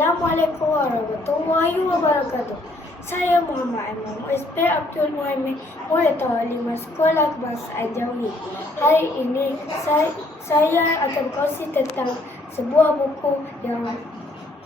Assalamualaikum warahmatullahi wabarakatuh. Saya Muhammad Aiman SP Abdul Muhammad Murid Tawalimah Sekolah Kebangsaan Jawi. Hari ini saya, saya akan berkongsi tentang sebuah buku yang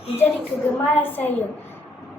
menjadi kegemaran saya.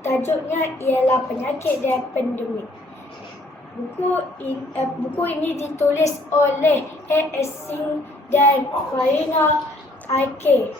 Tajuknya ialah Penyakit dan Pandemik. Buku ini, uh, buku ini ditulis oleh A.S. Singh dan Farina I.K.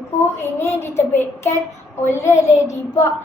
Buku ini diterbitkan oleh Ladybug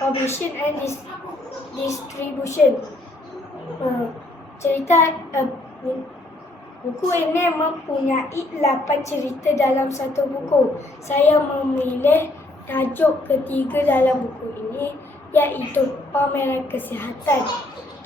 Publishing and Dis- Distribution. Uh, cerita uh, buku ini mempunyai 8 cerita dalam satu buku. Saya memilih tajuk ketiga dalam buku ini iaitu pameran kesihatan.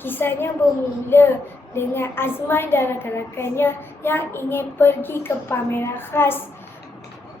Kisahnya bermula dengan Azman dan rakan-rakannya yang ingin pergi ke pameran khas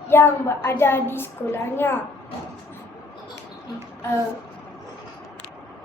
yang berada di sekolahnya. Uh,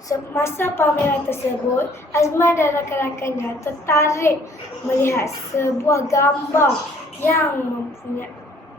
Semasa pameran tersebut, Azman dan rakan-rakannya tertarik melihat sebuah gambar yang mempunyai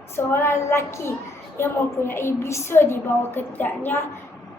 seorang lelaki yang mempunyai bisul di bawah ketaknya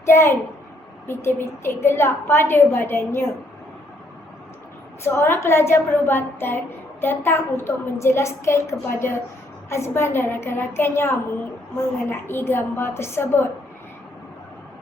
dan bintik-bintik gelap pada badannya. Seorang pelajar perubatan datang untuk menjelaskan kepada Azman dan rakan-rakannya mengenai gambar tersebut.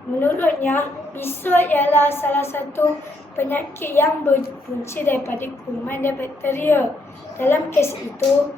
Menurutnya, bisul ialah salah satu penyakit yang berpunca daripada kuman dan bakteria. Dalam kes itu,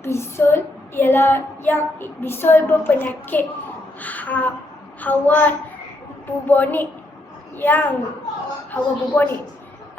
bisul ialah yang bisul berpenyakit ha, hawa bubonik yang hawa bubonik.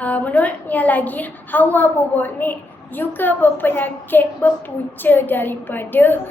Uh, menurutnya lagi, hawa bubonik juga berpenyakit berpunca daripada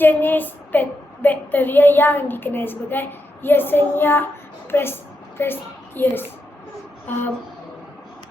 jenis bakteria yang dikenal sebagai Yersinia pestis. Uh,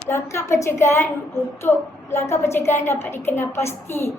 langkah pencegahan untuk langkah pencegahan dapat dikenal pasti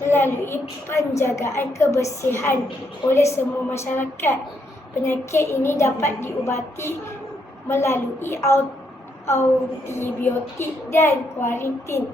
melalui penjagaan kebersihan oleh semua masyarakat. Penyakit ini dapat diubati melalui antibiotik dan kuarantin.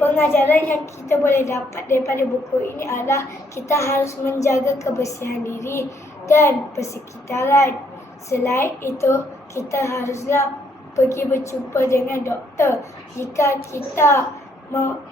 Pengajaran yang kita boleh dapat daripada buku ini adalah kita harus menjaga kebersihan diri dan persekitaran. Selain itu, kita haruslah pergi berjumpa dengan doktor jika kita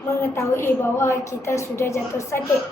mengetahui bahawa kita sudah jatuh sakit.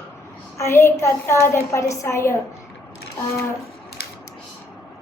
Akhir kata daripada saya, uh,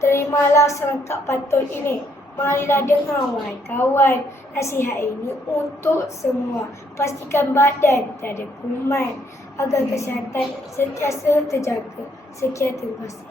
terimalah serangkap pantun ini. Marilah dengar wahai kawan nasihat ini untuk semua. Pastikan badan tak ada kuman agar kesihatan sentiasa terjaga. Sekian terima kasih.